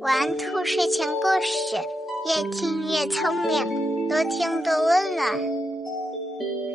玩兔睡前故事，越听越聪明，多听多温暖。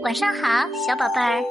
晚上好，小宝贝儿，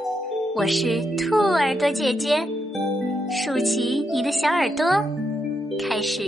我是兔耳朵姐姐，竖起你的小耳朵，开始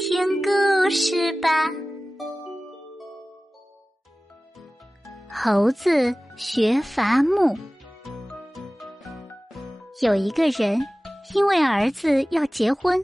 听故事吧。猴子学伐木。有一个人因为儿子要结婚，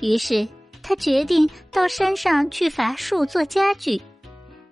于是他决定到山上去伐树做家具，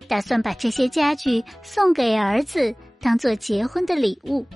打算把这些家具送给儿子当做结婚的礼物。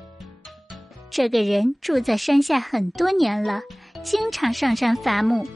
这个人住在山下很多年了，经常上山伐木，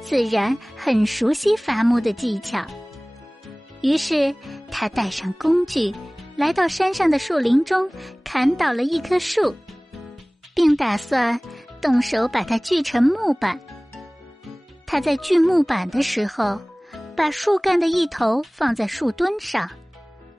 自然很熟悉伐木的技巧。于是他带上工具，来到山上的树林中，砍倒了一棵树。并打算动手把它锯成木板。他在锯木板的时候，把树干的一头放在树墩上，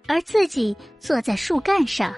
而自己坐在树干上。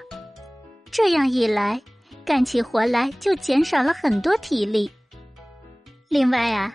这样一来，干起活来就减少了很多体力。另外啊，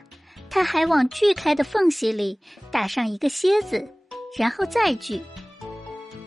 他还往锯开的缝隙里打上一个楔子，然后再锯。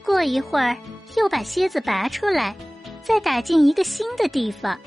过一会儿，又把楔子拔出来。再打进一个新的地方，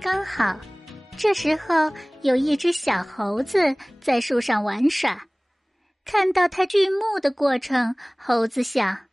刚好，这时候有一只小猴子在树上玩耍，看到他锯木的过程，猴子想：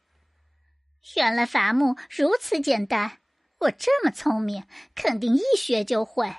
原来伐木如此简单，我这么聪明，肯定一学就会。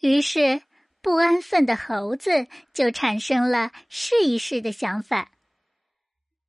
于是，不安分的猴子就产生了试一试的想法。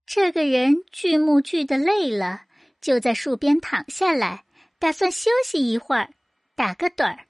这个人锯木锯的累了。就在树边躺下来，打算休息一会儿，打个盹儿。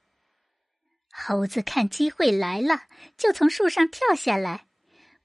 猴子看机会来了，就从树上跳下来，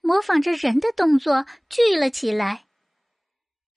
模仿着人的动作锯了起来。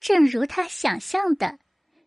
正如他想象的，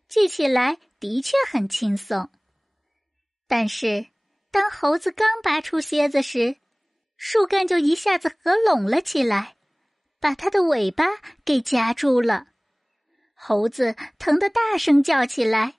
锯起来的确很轻松。但是，当猴子刚拔出楔子时，树干就一下子合拢了起来，把它的尾巴给夹住了。猴子疼得大声叫起来，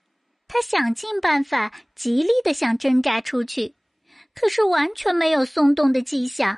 他想尽办法，极力的想挣扎出去，可是完全没有松动的迹象。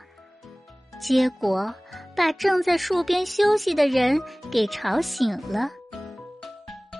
结果把正在树边休息的人给吵醒了。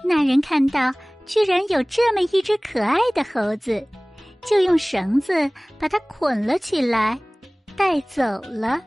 那人看到居然有这么一只可爱的猴子，就用绳子把它捆了起来，带走了。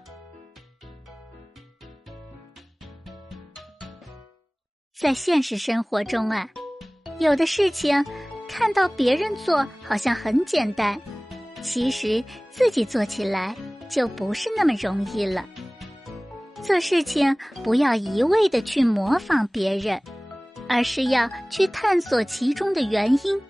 在现实生活中啊，有的事情看到别人做好像很简单，其实自己做起来就不是那么容易了。做事情不要一味的去模仿别人，而是要去探索其中的原因。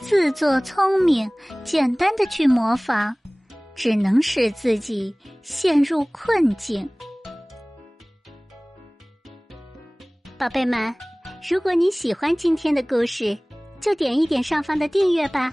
自作聪明，简单的去模仿，只能使自己陷入困境。宝贝们，如果你喜欢今天的故事，就点一点上方的订阅吧，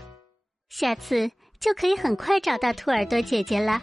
下次就可以很快找到兔耳朵姐姐了。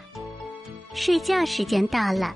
睡觉时间到了，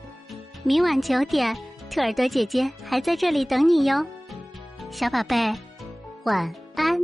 明晚九点，兔耳朵姐姐还在这里等你哟，小宝贝，晚安。